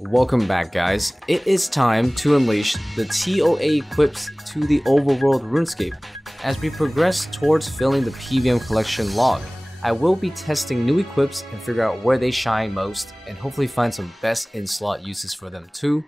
Welcome back guys. It is time to unleash the TOA equips to the overworld RuneScape as we progress towards filling the PVM collection log. I will be testing new equips and figure out where they shine most and hopefully find some best in-slot uses for them too.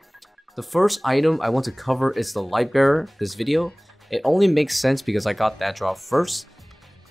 The first item I want to cover is the Lightbearer this video. It only makes sense because I got that drop first.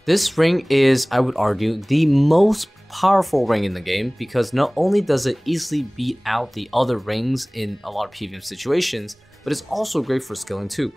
This ring is, I would argue, the most powerful ring in the game because not only does it easily beat out the other rings in a lot of PvM situations, but it's also great for skilling too.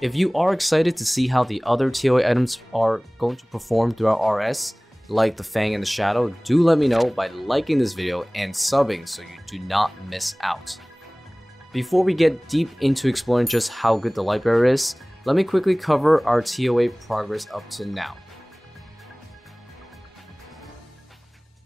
If you are excited to see how the other TOA items are going to perform throughout RS, like the Fang and the Shadow, do let me know by liking this video and subbing so you do not miss out. Before we get deep into exploring just how good the Lightbearer is, let me quickly cover our TOA progress up to now.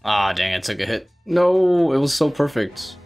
Ah, dang, I took a hit. No, it was so perfect.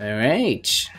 Alright.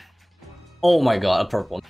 Oh my god, a purple.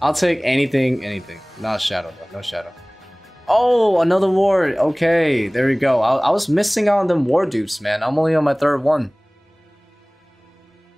I'll take anything, anything. Not shadow though, no shadow. Oh, another ward. Okay, there we go. I, I was missing out on them ward dupes, man. I'm only on my third one.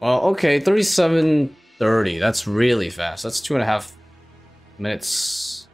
Well, okay, 37.30. That's really fast. That's two and a half minutes.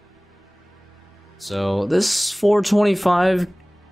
So this 425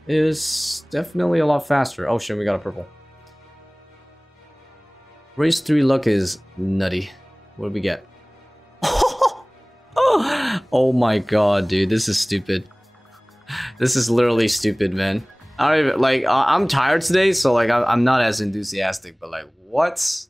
is definitely a lot faster. Oh shit, we got a purple. Raids 3 luck is nutty. What do we get? oh my god, dude, this is stupid. This is literally stupid, man. I don't even, like, I'm tired today, so like, I'm not as enthusiastic, but like, what?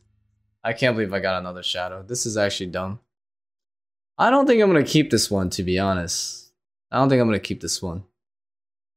I can't believe I got another shadow. This is actually dumb. I don't think I'm gonna keep this one, to be honest. I don't think I'm gonna keep this one.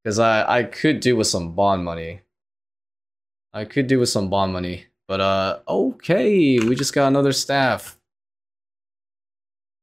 Because I, I could do with some bond money. I could do with some bond money. But, uh, okay, we just got another staff.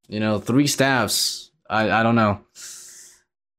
You know, three staffs. I, I don't know.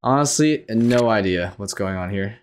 Honestly, no idea what's going on here.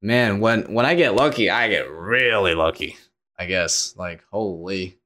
Man, when, when I get lucky, I get really lucky. I guess. Like, holy.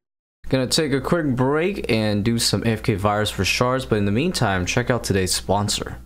Gonna take a quick break and do some AFK Vyres for shards, but in the meantime, check out today's sponsor.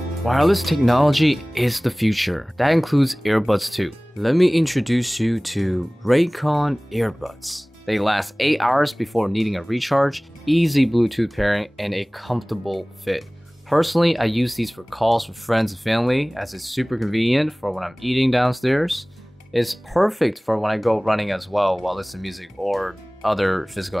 Wireless technology is the future. That includes earbuds too. Let me introduce you to Raycon earbuds. They last 8 hours before needing a recharge, easy Bluetooth pairing, and a comfortable fit. Personally, I use these for calls with friends and family as it's super convenient for when I'm eating downstairs. It's perfect for when I go running as well while listening to music or other physical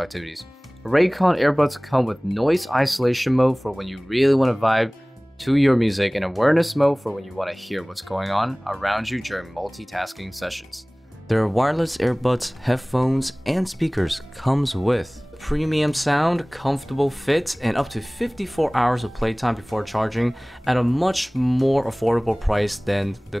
activities. Raycon earbuds come with noise isolation mode for when you really want to vibe to your music in awareness mode for when you want to hear what's going on around you during multitasking sessions. Their wireless earbuds, headphones, and speakers comes with premium sound, comfortable fit, and up to 54 hours of playtime before charging at a much more affordable price than the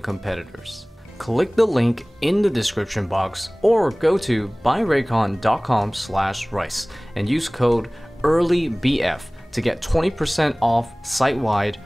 competitors. Click the link in the description box or go to buyraycon.com slash rice and use code EARLYBF to get 20% off site-wide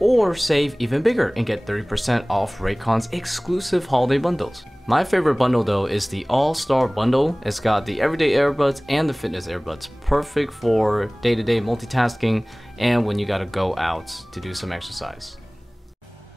or save even bigger and get 30% off Raycon's exclusive holiday bundles. My favorite bundle though is the All-Star bundle. It's got the everyday earbuds and the fitness earbuds, perfect for day-to-day -day multitasking and when you gotta go out to do some exercise.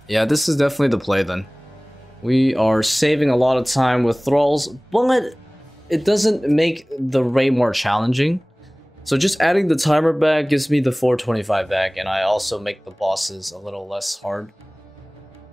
Yeah, this is definitely the play then. We are saving a lot of time with thralls, but it doesn't make the raid more challenging. So just adding the timer back gives me the 425 back, and I also make the bosses a little less hard.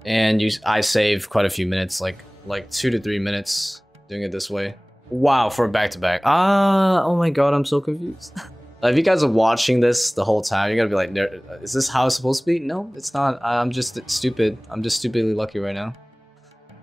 And you, I save quite a few minutes, like like two to three minutes doing it this way. Wow, for a back-to-back. -back. Ah, oh my god, I'm so confused. if you guys are watching this the whole time, you're gonna be like, is this how it's supposed to be? No, it's not. I'm just stupid. I'm just stupidly lucky right now.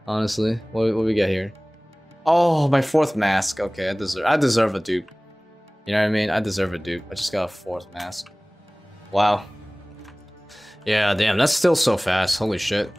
Honestly, what, what we get here? Oh, my fourth mask. Okay, I deserve I deserve a dupe. You know what I mean? I deserve a dupe. I just got a fourth mask. Wow. Yeah, damn, that's still so fast. Holy shit.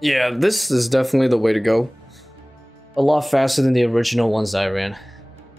Yeah, this is definitely the way to go. A lot faster than the original ones I ran.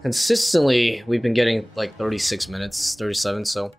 Consistently, we've been getting like 36 minutes, 37, so...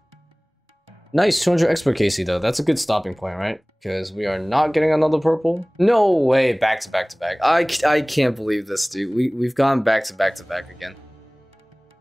Nice, 200 expert KC though. That's a good stopping point, right? Because we are not getting another purple. No way, back to back to back. I, I can't believe this, dude. We, we've gone back to back to back again.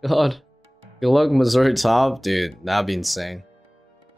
God. Good luck, Masori top. Dude, that'd be insane.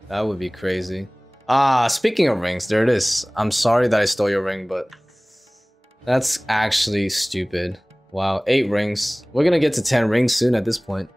That would be crazy. Ah, speaking of rings, there it is. I'm sorry that I stole your ring, but... That's actually stupid. Wow, 8 rings. We're gonna get to 10 rings soon at this point.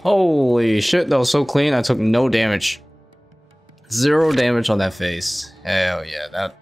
Holy shit, that was so clean. I took no damage. Zero damage on that face. Hell yeah, that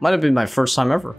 might have been my first time ever.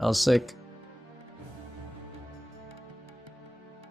That was sick.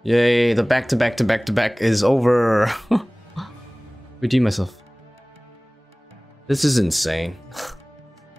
Yay, the back to back to back to back is over. Redeem myself. This is insane.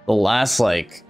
the last like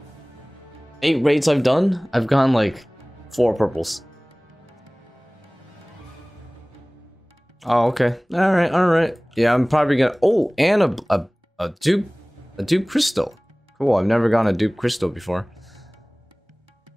eight raids I've done, I've gotten like four purples. Oh, okay. All right, all right. Yeah, I'm probably gonna. Oh, and a a, a dupe, a dupe crystal. Cool. I've never gotten a dupe crystal before.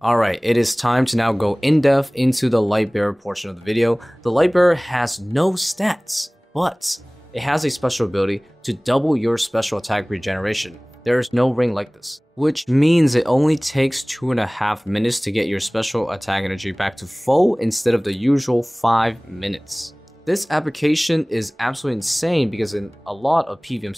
All right, it is time to now go in depth into the Lightbearer portion of the video. The Lightbearer has no stats, but it has a special ability to double your special attack regeneration. There is no ring like this, which means it only takes two and a half minutes to get your special attack energy back to full instead of the usual five minutes. This application is absolutely insane because in a lot of PVM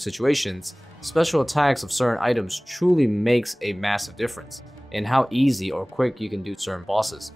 situations, special attacks of certain items truly makes a massive difference in how easy or quick you can do certain bosses.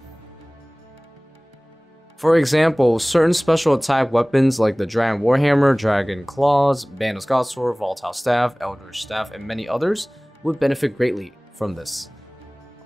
For example, certain special attack weapons like the Dragon Warhammer, Dragon Claws, Bandos Godsword, Volatile Staff, Eldritch Staff, and many others would benefit greatly from this.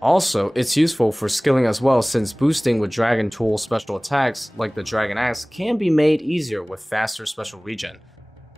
Also, it's useful for skilling as well since boosting with Dragon Tool special attacks like the Dragon Axe can be made easier with faster special regen.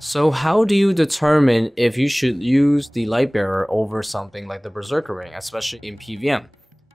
So how do you determine if you should use the Lightbearer over something like the Berserker Ring, especially in PVM?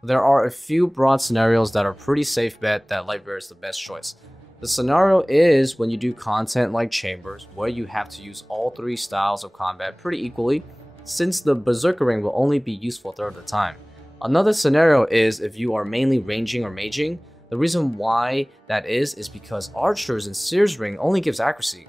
There are a few broad scenarios that are pretty safe bet that Lightbearer is the best choice. The scenario is when you do content like Chambers, where you have to use all three styles of combat pretty equally, since the Berserker Ring will only be useful a third of the time. Another scenario is if you are mainly ranging or maging. The reason why that is, is because Archers and Seer's Ring only gives accuracy,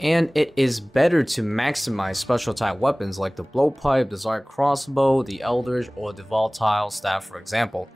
and it is better to maximize special type weapons like the blowpipe, the Zaryte crossbow, the eldritch, or the volatile staff for example.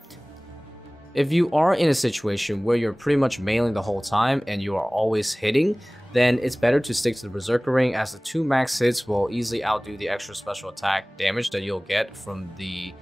If you are in a situation where you're pretty much mailing the whole time and you are always hitting, then it's better to stick to the Berserker Ring as the two max hits will easily outdo the extra special attack damage that you'll get from the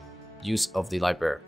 use of the Lightbearer.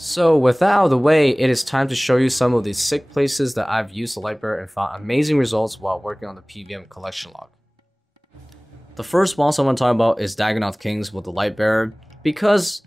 So with that out of the way, it is time to show you some of the sick places that I've used the Lightbearer and found amazing results while working on the PVM collection log. The first boss I want to talk about is Dagannoth Kings with the Lightbearer because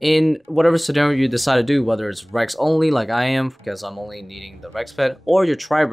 in whatever scenario you decide to do, whether it's Rex only like I am because I'm only needing the Rex pet or you're tri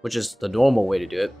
which is the normal way to do it,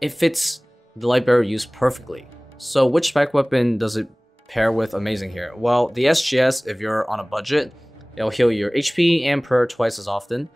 it fits the Lightbearer used perfectly. So which spec weapon does it pair with amazing here? Well, the SGS if you're on a budget It'll heal your HP and prayer twice as often,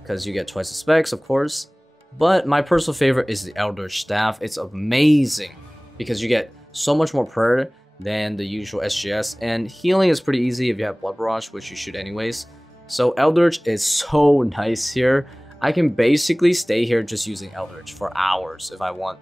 because you get twice the specs, of course. But my personal favorite is the Eldritch Staff. It's amazing, because you get so much more prayer than the usual SGS, and healing is pretty easy if you have Blood Barrage, which you should anyways. So Eldritch is so nice here. I can basically stay here just using Eldritch for hours if I want.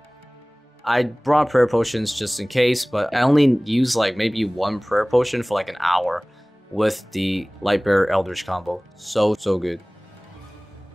I brought prayer potions just in case, but I only use like maybe one prayer potion for like an hour with the Lightbearer Eldritch combo. So, so good.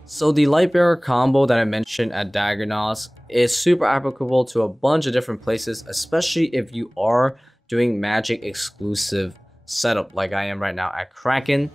So the Lightbearer combo that I mentioned at Dagannoth is super applicable to a bunch of different places, especially if you are doing magic exclusive setup like I am right now at Kraken.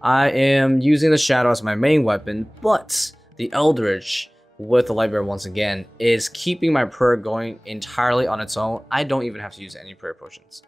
I am using the Shadow as my main weapon, but the Eldritch with the Lightbearer once again is keeping my prayer going entirely on its own. I don't even have to use any prayer potions.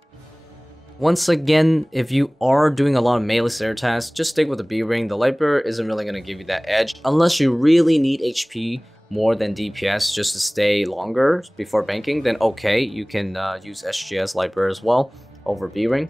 Once again, if you are doing a lot of melee slayer tasks, just stick with the B-Ring. The Light Lightbearer isn't really going to give you that edge unless you really need HP more than DPS just to stay longer before banking, then okay, you can uh, use SGS Light Lightbearer as well over B-Ring.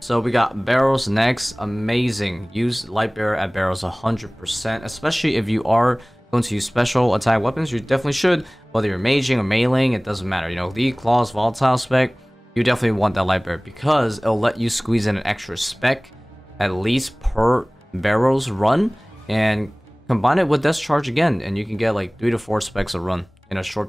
So we got Barrows next, amazing. Use Light Lightbearer at Barrows 100%, especially if you are going to use special attack weapons, you definitely should. Whether you're maging or meleeing, it doesn't matter. You know, the claws, volatile spec, you definitely want that light because it'll let you squeeze in an extra spec at least per Barrows run and combine it with Death Charge again and you can get like 3 to 4 specs a run in a short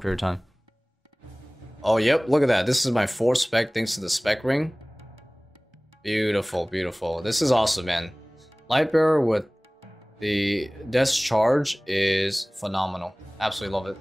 period of time. Oh yep, look at that. This is my 4 spec thanks to the spec ring. Beautiful, beautiful. This is awesome, man. Light Bearer with the Death Charge is phenomenal. Absolutely love it.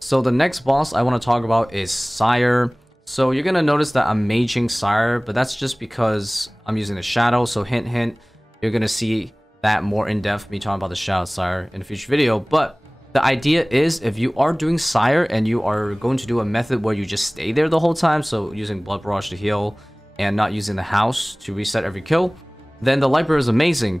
So the next boss I want to talk about is Sire So you're gonna notice that I'm maging Sire, but that's just because I'm using the shadow. So hint, hint, you're gonna see that more in depth, me talking about the shadow Sire in a future video. But the idea is if you are doing Sire and you are going to do a method where you just stay there the whole time, so using Blood Barrage to heal and not using the house to reset every kill, then the Lightbearer is amazing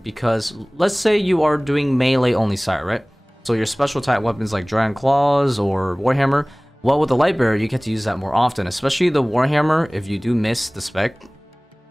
because let's say you are doing melee only Sire, right? So your special type weapons like Dragon Claws or Warhammer, well with the Lightbearer you get to use that more often, especially the Warhammer, if you do miss the spec,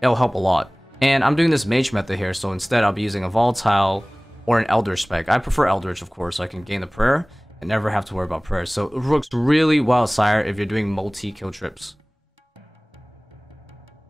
it'll help a lot. And I'm doing this mage method here, so instead I'll be using a volatile or an Elder spec. I prefer Eldritch, of course, so I can gain the prayer and never have to worry about prayer. So it works really well, Sire, if you're doing multi-kill trips.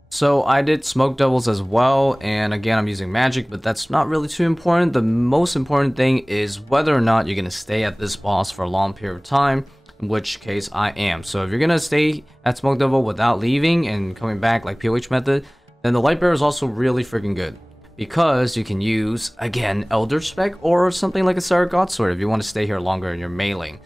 So I did smoke devils as well, and again, I'm using magic, but that's not really too important. The most important thing is whether or not you're going to stay at this boss for a long period of time, in which case I am. So if you're to stay at smoke Devil without leaving and coming back like POH method, then the light bearer is also really freaking good because you can use, again, Elder Spec or something like a Sarah Godsword if you want to stay here longer and you're mailing.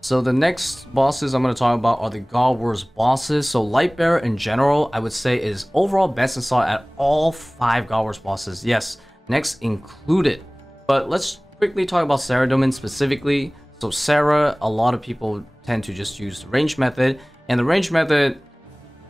So the Nex bosses I'm going to talk about are the God Wars bosses. So Lightbearer in general, I would say is overall best in slot at all five God Wars bosses. Yes, next included. But let's quickly talk about Saradomin specifically. So Sarah, a lot of people tend to just use the range method. And the range method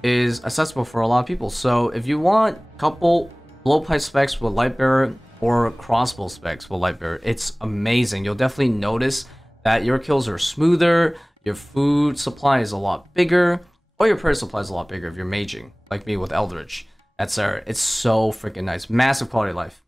is accessible for a lot of people. So if you want couple blowpipe specs with Lightbearer or crossbow specs with Lightbearer. It's amazing. You'll definitely notice that your kills are smoother, your food supply is a lot bigger, or your prayer supply is a lot bigger if you're maging, like me with Eldritch, etc. It's so freaking nice. Massive quality life.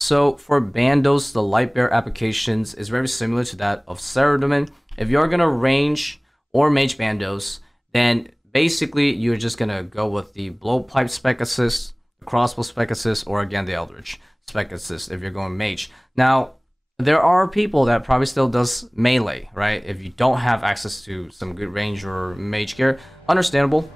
So for Bandos, the light bear applications is very similar to that of Saradomin. If you're gonna range or mage Bandos, then basically you're just gonna go with the blowpipe spec assist crossbow spec assist, or again the Eldritch spec assist if you're going mage. Now, there are people that probably still does melee, right? If you don't have access to some good range or mage gear, understandable.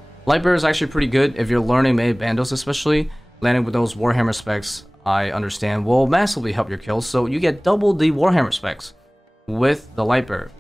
Lightbearer is actually pretty good if you're learning melee bandos, especially landing with those Warhammer specs. I understand will massively help your kills, so you get double the Warhammer specs with the Lightbearer.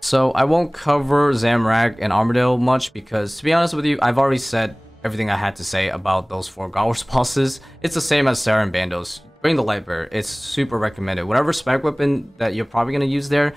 So I won't cover Zamorak and Armadyl much because to be honest with you, I've already said everything I had to say about those four God Wars bosses. It's the same as Sarah and Bandos. Bring the Lightbearer. It's super recommended. Whatever spec weapon that you're probably going to use there,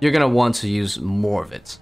you're going to want to use more of it.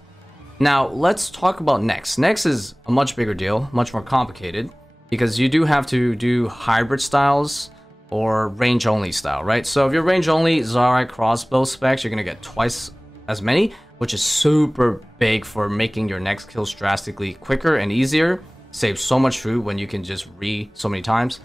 Now, let's talk about Nex. Nex is a much bigger deal, much more complicated, because you do have to do hybrid styles or range only style, right? So if you're range only Zaryte crossbow specs, you're to get twice as many, which is super big for making your Nex kills drastically quicker and easier saves so much food when you can just re so many times.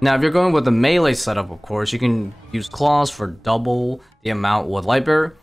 Now, if you're going with the melee setup, of course, you can use claws for double the amount with Lightbearer,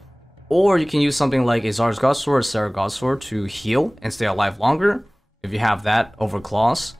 or you can use something like a Zar's Godsword or Sarah Godsword to heal and stay alive longer, if you have that over claws.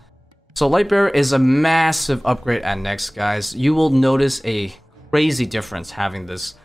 So Lightbearer is a massive upgrade at Nex, guys. You will notice a crazy difference having this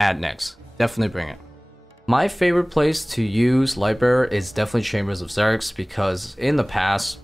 at Nex. Definitely bring it. My favorite place to use Lightbearer is definitely Chambers of Xeric because in the past,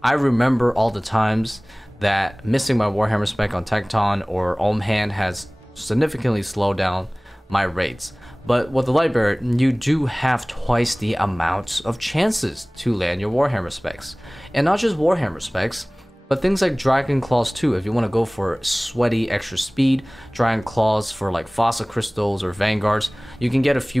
I remember all the times that missing my Warhammer spec on Tekton or Hand has significantly slowed down my rates. But with the Lightbearer, you do have twice the amount of chances to land your Warhammer specs. And not just Warhammer specs, but things like Dragon Claws too, if you want to go for sweaty extra speed, Dragon Claws for like Fossil Crystals or Vanguards, you can get a few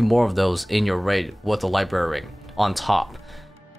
more of those in your raid with the Lightbearer Ring on top.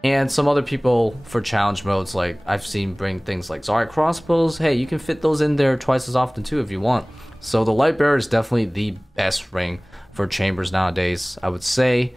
And some other people for challenge modes, like I've seen bring things like Zaryte Crossbows, hey, you can fit those in there twice as often too if you want. So the light Lightbearer is definitely the best ring for chambers nowadays, I would say,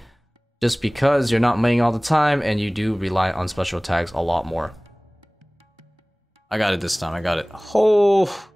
just because you're not maining all the time and you do rely on special attacks a lot more. I got it this time. I got it. Oh,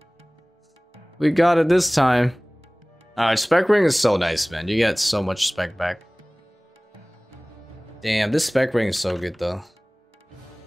we got it this time. Alright, spec ring is so nice, man. You get so much spec back. Damn, this spec ring is so good, though.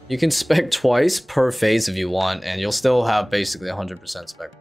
You can spec twice per phase if you want, and you'll still have basically 100% spec.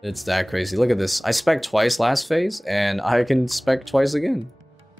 It's that crazy. Look at this. I spec twice last phase, and I can spec twice again.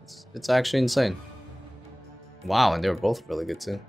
It's, it's actually insane. Wow, and they were both really good, too.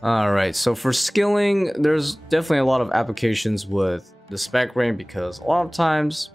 Alright, so for skilling, there's definitely a lot of applications with the spec ring because a lot of times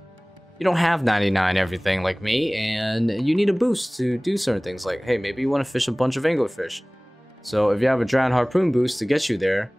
you don't have 99 everything like me, and you need a boost to do certain things. Like, hey, maybe you want to fish a bunch of anglerfish. So if you have a dragon harpoon boost to get you there,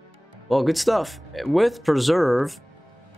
well, good stuff. With preserve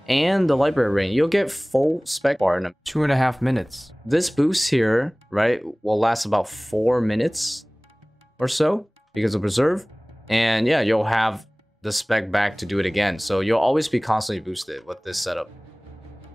and the lightbearer ring, you'll get full spec bar in two and a half minutes. This boost here, right, will last about four minutes or so because of preserve. And yeah, you'll have the spec back to do it again. So you'll always be constantly boosted with this setup.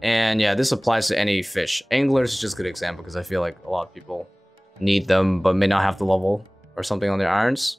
And yeah, this applies to any fish. Anglers is just a good example because I feel like a lot of people need them but may not have the level or something on their irons.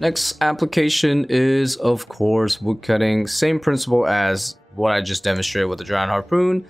Next application is, of course, woodcutting. Same principle as what I just demonstrated with the Dragon Harpoon.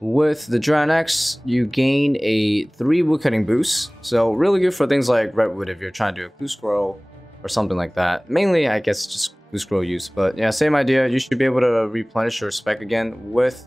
With the Dragon Axe, you gain a 3 woodcutting boost. So really good for things like Redwood if you're trying to do a blue squirrel or something like that. Mainly, I guess, just Scroll use. But yeah, same idea. You should be able to replenish your spec again with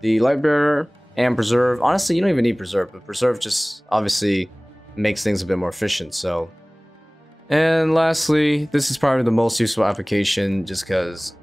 the light bearer and Preserve. Honestly, you don't even need Preserve, but Preserve just obviously makes things a bit more efficient. So and lastly, this is probably the most useful application just because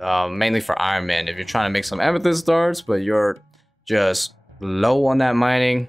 um, mainly for Iron Man. If you're trying to make some amethyst darts, but you're just low on that mining,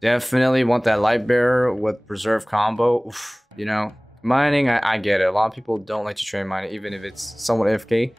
definitely want that light bearer with preserve combo. Oof, you know, mining, I, I, get it. A lot of people don't like to train mining, even if it's somewhat AFK.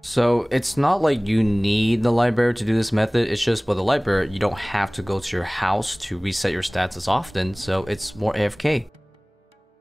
So it's not like you need the light bearer to do this method. It's just with the light bearer, you don't have to go to your house to reset your stats as often. So it's more AFK.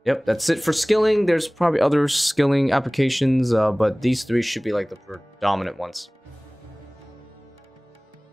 Yep, that's it for skilling. There's probably other skilling applications, uh, but these three should be like the predominant ones.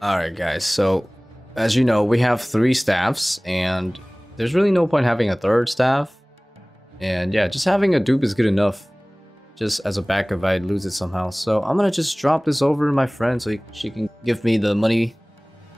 Alright guys, so as you know, we have three staffs, and there's really no point having a third staff. And yeah, just having a dupe is good enough, just as a backup if I lose it somehow. So I'm gonna just drop this over to my friend so he, she can give me the money.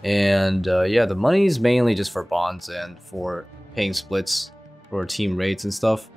And uh, yeah, the money is mainly just for bonds and for paying splits for team rates and stuff.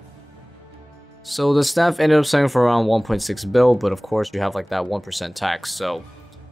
So the staff ended up selling for around 1.6 bill, but of course you have like that 1% tax, so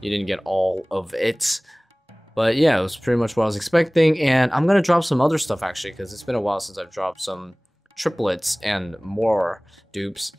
you didn't get all of it. But yeah, it was pretty much what I was expecting, and I'm gonna drop some other stuff actually, because it's been a while since I've dropped some triplets and more dupes.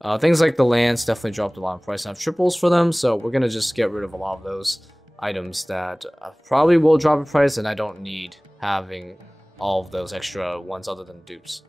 Uh, things like the lands definitely dropped a lot in price. I have triples for them, so we're gonna just get rid of a lot of those items that uh, probably will drop in price, and I don't need having all of those extra ones other than dupes.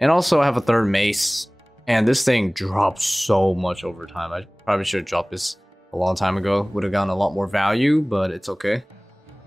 And also I have a third mace, and this thing drops so much over time. I probably should have dropped this a long time ago. Would have gotten a lot more value, but it's okay.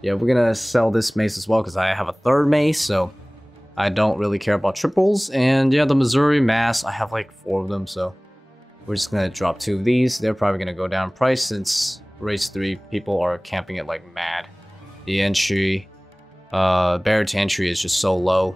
Yeah, we're gonna sell this mace as well because I have a third mace, so I don't really care about triples. And yeah, the Masori mass, I have like four of them, so we're just gonna drop two of these. They're probably gonna go down price since raids three people are camping it like mad. The entry uh, barrier to entry is just so low.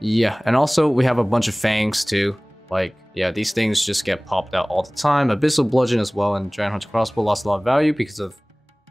Yeah, and also we have a bunch of fangs too. Like, yeah, these things just get popped out all the time. Abyssal Bludgeon as well, and Giant Hunter Crossbow lost a lot of value because of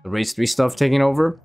the Raids 3 stuff taking over.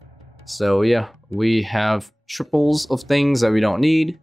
So yeah, we have triples of things that we don't need.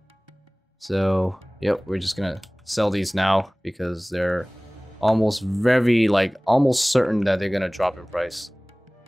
So, yep, we're just gonna sell these now because they're almost very, like, almost certain that they're gonna drop in price.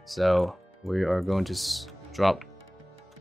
So, we are going to drop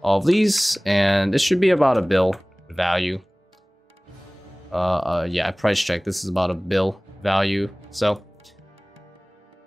all of these, and this should be about a bill value. Uh, uh, yeah, I price checked. This is about a bill value. So,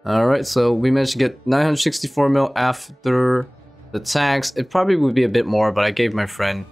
all right. So we managed to get 964 mil after the tax. It probably would be a bit more, but I gave my friend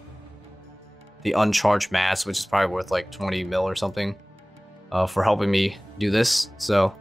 the uncharged mass, which is probably worth like 20 mil or something, uh, for helping me do this. So,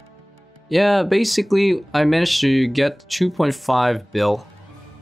yeah, basically I managed to get 2.5 bill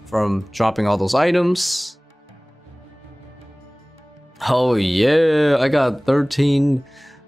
from dropping all those items. Oh yeah, I got 13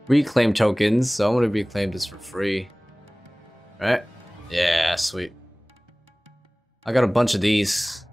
reclaim tokens, so I'm gonna reclaim this for free. Right? Yeah, sweet. I got a bunch of these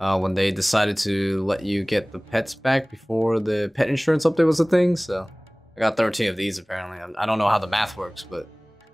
uh, when they decided to let you get the pets back before the pet insurance update was a thing, so I got 13 of these apparently. I don't know how the math works, but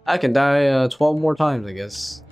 I can die uh, 12 more times, I guess.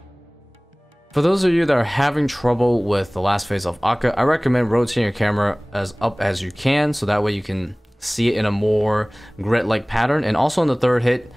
For those of you that are having trouble with the last phase of Akkha, I recommend rotating your camera as up as you can so that way you can see it in a more grid-like pattern. And also on the third hit,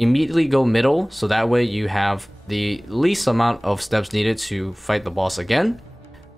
immediately go middle so that way you have the least amount of steps needed to fight the boss again.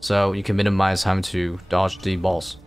So you can minimize time to dodge the balls.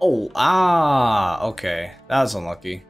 Oh, ah, okay. That's unlucky.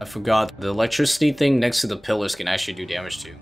I forgot the electricity thing next to the pillars can actually do damage too.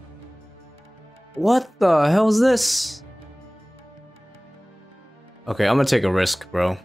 What the hell is this? Okay, I'm gonna take a risk, bro.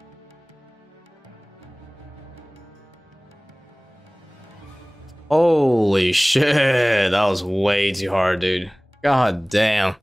Holy shit, that was way too hard, dude. God damn.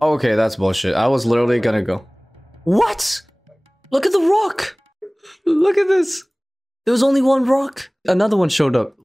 Okay, that's bullshit. I was literally gonna go. What? Look at the rock! Look at this! There was only one rock. Another one showed up.